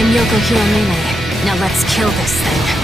I'm Yoko Hiromine. Now let's kill this thing.